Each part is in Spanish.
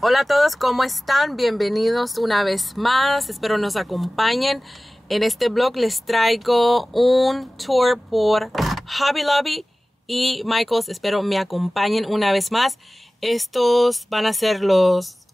Hola a todos, ¿cómo están? Bienvenidos una vez más. Espero nos acompañen. En este blog les traigo un tour por Hobby Lobby y Michaels. Espero me acompañen una vez más. Estos van a ser los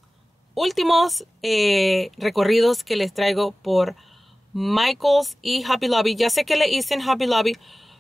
últimos eh, recorridos que les traigo por Michaels y Hobby Lobby. Ya sé que le hice en Hobby Lobby,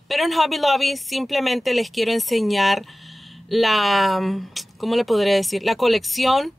pero en Hobby Lobby simplemente les quiero enseñar la, ¿cómo le podría decir? La colección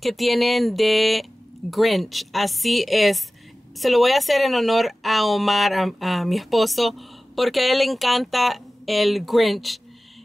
que tienen de Grinch. Así es. Se lo voy a hacer en honor a Omar, a, mi esposo, porque a él le encanta el Grinch.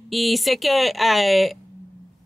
Y sé que a eh,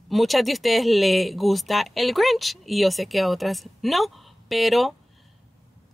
muchas de ustedes le gusta el Grinch y yo sé que a otras no, pero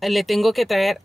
le tengo que traer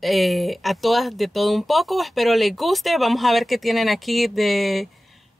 eh, a todas de todo un poco. Espero les guste. Vamos a ver qué tienen aquí de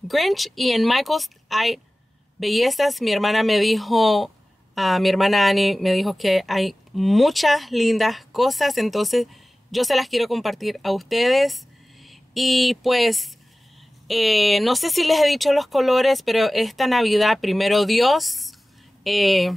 Grinch. Y en Michael's hay bellezas. Mi hermana me dijo, a mi hermana Annie me dijo que hay muchas lindas cosas. Entonces yo se las quiero compartir a ustedes. Y pues eh, no sé si les he dicho los colores, pero esta Navidad, primero Dios, eh,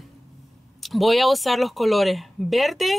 voy a usar los colores verde,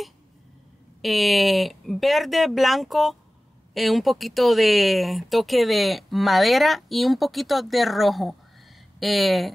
eh, verde, blanco, eh, un poquito de toque de madera y un poquito de rojo. Eh,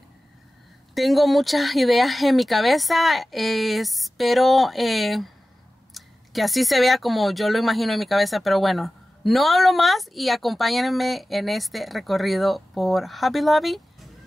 tengo muchas ideas en mi cabeza, espero que así se vea como yo lo imagino en mi cabeza, pero bueno, no hablo más y acompáñenme en este recorrido por Hobby Lobby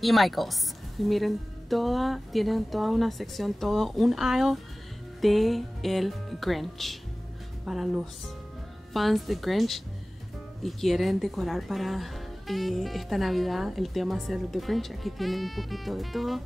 y Michaels. Y miren, toda, tienen toda una sección, todo un aisle de el Grinch para los fans de Grinch y quieren decorar para eh, esta Navidad el tema ser de Grinch. Aquí tienen un poquito de todo.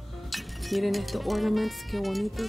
Miren estos ornaments, qué bonitos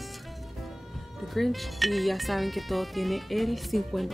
de Grinch. Y ya saben que todo tiene el 50%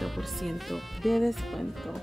de descuento.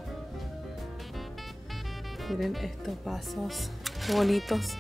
Miren estos vasos bonitos.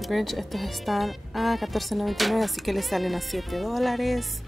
De Grinch, estos están a $14.99, así que les salen a 7 dólares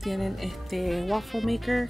tienen este waffle maker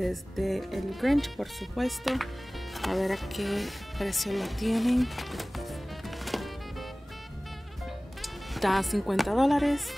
es de el Grinch por supuesto. A ver a qué precio lo tienen está a 50 dólares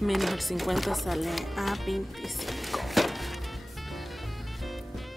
menos el 50 sale a 25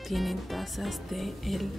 tienen tazas de el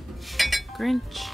Grinch.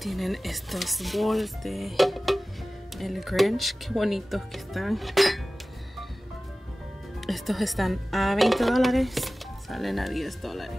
Tienen estos bowls de el Grinch. Qué bonitos que están. Estos están a 20 dólares. Salen a 10 dólares.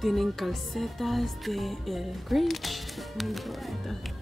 Tienen calcetas de el Grinch. Muy bonitas.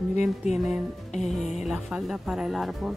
Miren, tienen eh, la falda para el árbol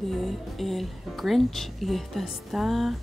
de el Grinch y esta está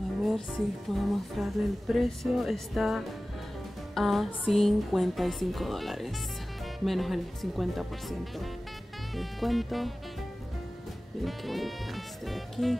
a ver si puedo mostrarle el precio. Está a 55 dólares. Menos el 50% de descuento. Miren qué bonita este de aquí.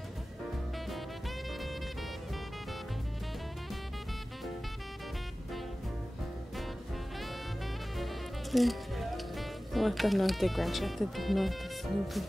Sí. no, esta no es de Grinch esta no es de Snoopy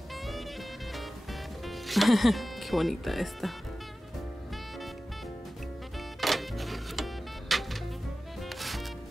qué bonita esta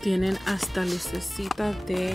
tienen hasta lucecitas de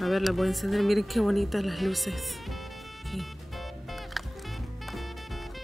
a ver las voy a encender. Miren qué bonitas las luces.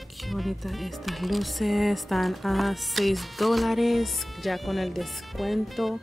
Qué bonitas estas luces. Están a 6 dólares ya con el descuento.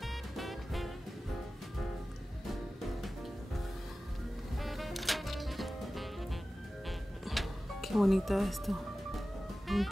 Qué bonito esto.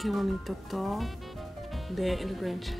Qué bonito todo de el Grinch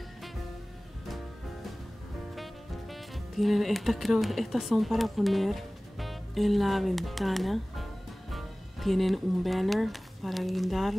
Tienen estas, creo, estas son para poner en la ventana. Tienen un banner para guindar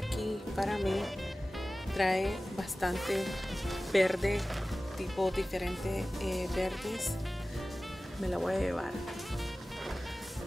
aquí para mí. Trae bastante verde, tipo diferentes eh, verdes. Me la voy a llevar.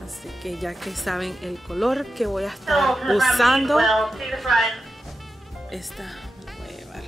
Así que ya que saben el color que voy a estar usando, esta me la voy a llevar.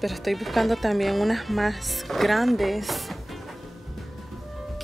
Pero estoy buscando también unas más grandes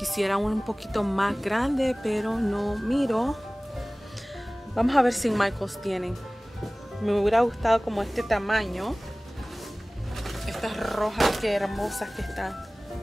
quisiera un poquito más grande, pero no miro. Vamos a ver si Michaels tienen. Me hubiera gustado como este tamaño. Estas rojas que hermosas que están.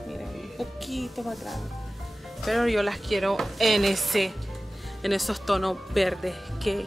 Miren, un poquito más grande. Pero yo las quiero en ese, en esos tonos verdes que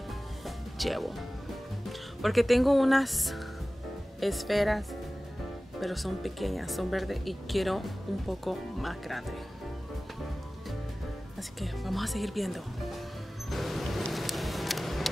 llevo. Porque tengo unas esferas, pero son pequeñas, son verdes y quiero un poco más grande. Así que vamos a seguir viendo.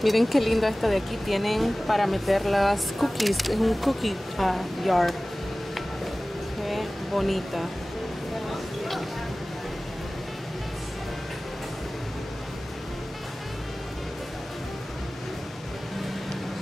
Miren qué lindo esta de aquí. Tienen para meter las cookies. Es un cookie uh, yard. Qué bonita.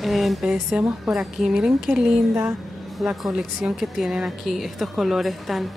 Empecemos por aquí. Miren qué linda la colección que tienen aquí. Estos colores tan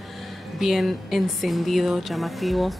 bien encendidos, llamativos.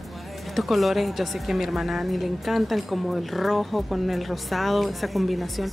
Estos colores yo sé que a mi hermana Ani le encantan, como el rojo con el rosado, esa combinación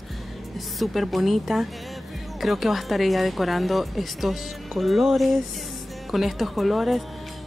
es súper bonita. Creo que va a estar ella decorando estos colores, con estos colores.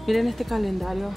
Miren este calendario.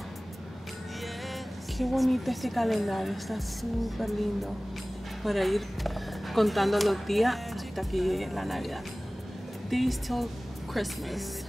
Qué bonito este calendario, está súper lindo. Para ir contando los días hasta que llegue la Navidad. This till Christmas.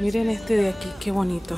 Miren este de aquí, qué bonito.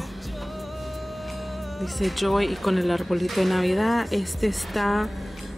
Dice Joy y con el arbolito de Navidad. Este está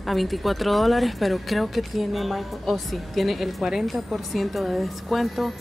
a 24 dólares, pero creo que tiene Michael. Oh, sí, tiene el 40% de descuento.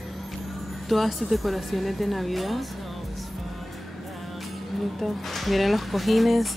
Todas sus decoraciones de Navidad. Bonito. Miren los cojines.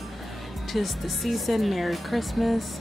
Tis the season, Merry Christmas.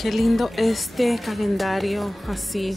Qué lindo este calendario así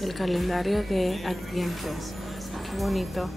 el calendario de Adviento. Qué bonito.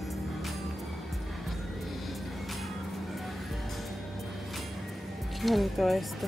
Qué bonito esto.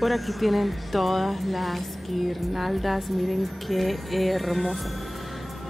Por aquí tienen todas las guirnaldas. Miren qué hermosa.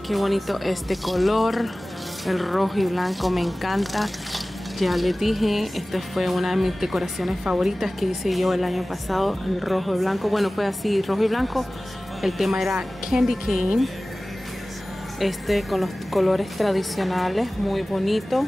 Qué bonito este color. El rojo y blanco me encanta. Ya les dije, esta fue una de mis decoraciones favoritas que hice yo el año pasado. El rojo y blanco. Bueno, fue así, rojo y blanco. El tema era Candy Cane. Este con los colores tradicionales, muy bonito.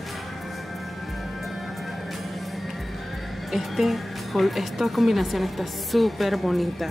Este esta combinación está súper bonita.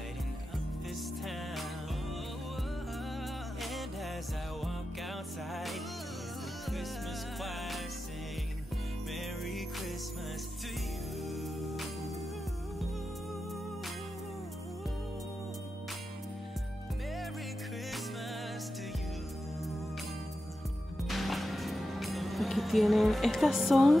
Aquí tienen, estas son,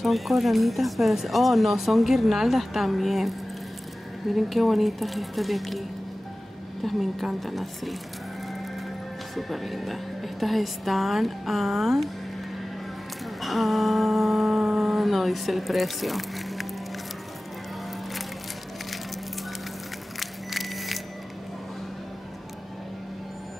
son coronitas, pero, oh no, son guirnaldas también. Miren qué bonitas estas de aquí. Estas me encantan así. Súper lindas. Estas están a, a, no dice el precio.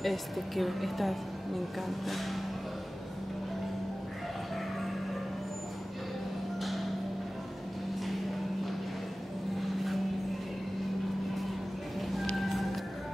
Este que estas me encantan.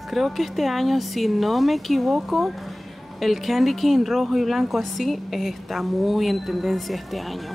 Creo que este año, si no me equivoco, el Candy King rojo y blanco así está muy en tendencia este año.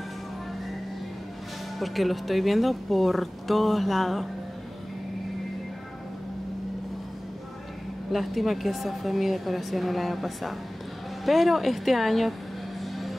Porque lo estoy viendo por todos lados. Lástima que esa fue mi decoración el año pasado. Pero este año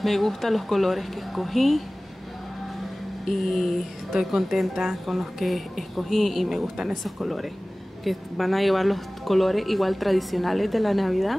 me gustan los colores que escogí. Y estoy contenta con los que escogí y me gustan esos colores. Que van a llevar los colores igual tradicionales de la Navidad.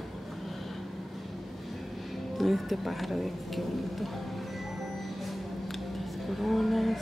Este pájaro, qué bonito. Las coronas.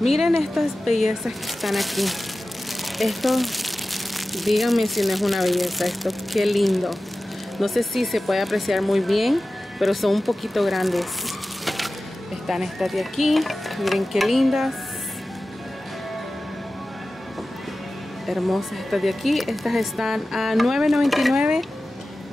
Miren estas bellezas que están aquí. Esto, díganme si no es una belleza. Esto, qué lindo. No sé si se puede apreciar muy bien, pero son un poquito grandes. Están estas de aquí. Miren qué lindas. Hermosas estas de aquí. Estas están a $9.99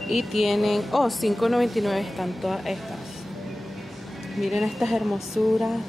y tienen, oh, $5.99 están todas estas. Miren estas hermosuras.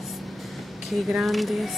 Qué grandes.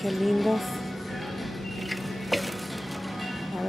Qué lindas.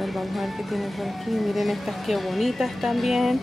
Ver, vamos a ver qué tiene por aquí. Miren estas qué bonitas también.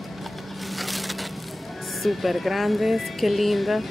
Súper grandes. Qué lindas.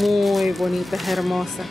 Muy bonitas, hermosas.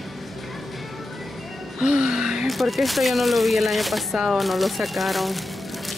Porque esto yo no lo vi el año pasado, no lo sacaron.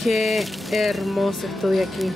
Qué hermoso esto de aquí.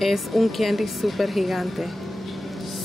Es un candy súper gigante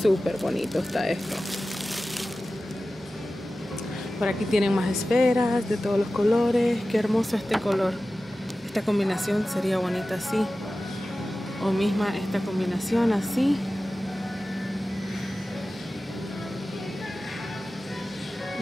súper bonito está esto por aquí tienen más esferas de todos los colores. Qué hermoso este color. Esta combinación sería bonita así. O misma esta combinación así.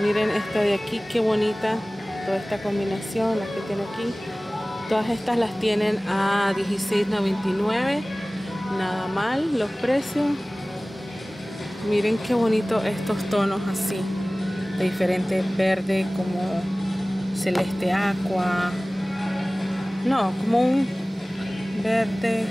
Miren esta de aquí qué bonita toda esta combinación la que tiene aquí. Todas estas las tienen a $16.99 nada mal los precios. Miren qué bonito estos tonos así, de diferente verde como celeste aqua. No, como un verde,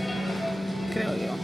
creo yo.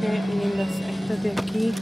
Qué lindas estas de aquí.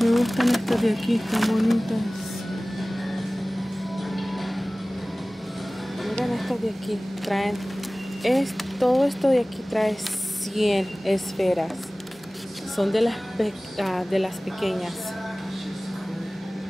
Me gustan estas de aquí, están bonitas. Miren estas de aquí, traen, es, todo esto de aquí trae 100 esferas. Son de las, ah, de las pequeñas.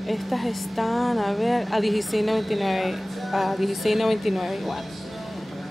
Estas están, a ver, a 16.99 a 16.99 igual.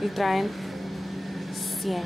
Y traen 100.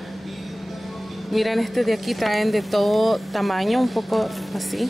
Miren este de aquí traen de todo tamaño, un poco así.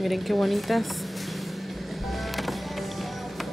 Miren qué bonitas.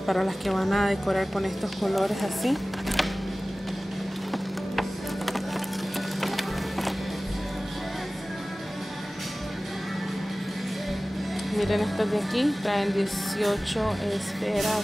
Para las que van a decorar con estos colores así. Miren estas de aquí, traen 18 esferas.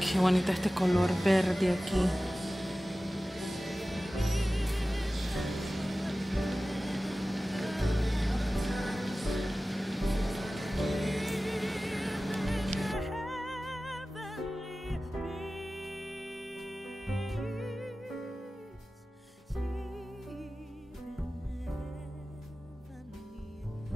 Qué bonito este color verde aquí.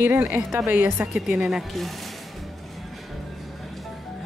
Miren estas bellezas que tienen aquí.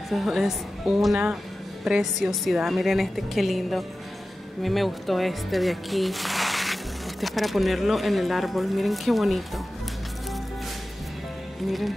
Esto es una preciosidad. Miren este, qué lindo. A mí me gustó este de aquí. Este es para ponerlo en el árbol. Miren qué bonito. Miren,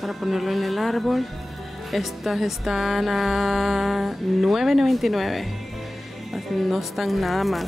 para ponerlo en el árbol. Estas están a $9.99. No están nada mal.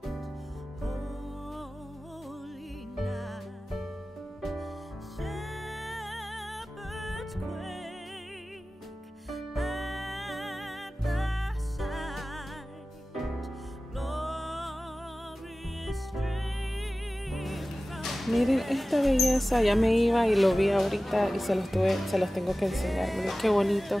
Miren esta belleza, ya me iba y lo vi ahorita y se los tuve, se los tengo que enseñar. Miren qué bonito.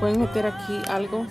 Pueden meter aquí algo,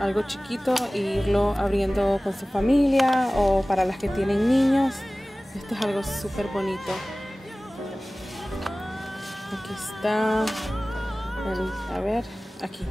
algo chiquito e irlo abriendo con su familia o para las que tienen niños. Esto es algo súper bonito. Aquí está, a ver, aquí,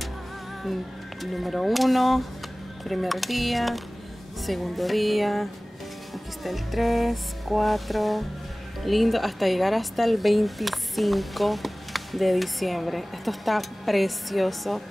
número uno, primer día, segundo día, aquí está el 3, 4, lindo, hasta llegar hasta el 25 de diciembre. Esto está precioso.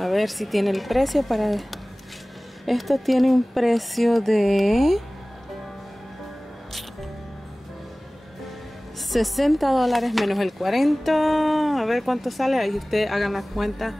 A ver si tiene el precio para... Esto tiene un precio de... 60 dólares menos el 40. A ver cuánto sale. Ahí ustedes hagan la cuenta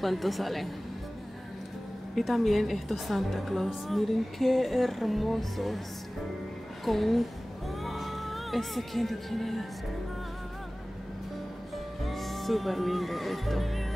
cuánto sale. Y también estos Santa Claus. Miren qué hermosos. Con. Ese quién, quién es. Súper lindo esto.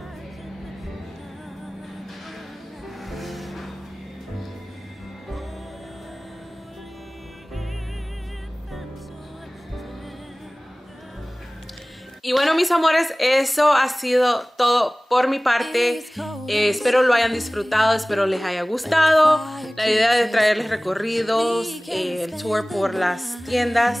Y bueno, mis amores, eso ha sido todo por mi parte. Eh, espero lo hayan disfrutado, espero les haya gustado. La idea de traerles recorridos, eh, el tour por las tiendas,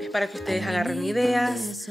es para que ustedes agarren ideas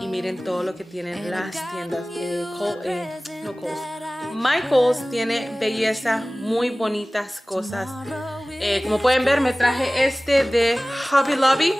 y miren todo lo que tienen las tiendas. Eh, no Michaels tiene belleza, muy bonitas cosas. como pueden ver, me traje este de Hobby Lobby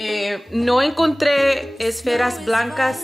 eh, no encontré esferas blancas.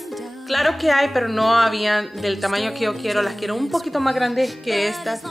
Claro que hay, pero no habían del tamaño que yo quiero. Las quiero un poquito más grandes que estas.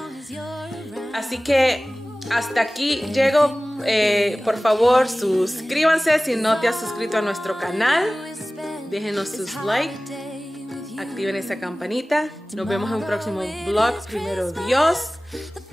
Así que hasta aquí llego. Eh, por favor, suscríbanse si no te has suscrito a nuestro canal. Déjenos sus likes. Activen esa campanita. Nos vemos en un próximo vlog. Primero Dios.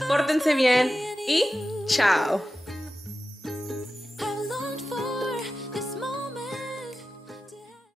Pórtense bien y chao.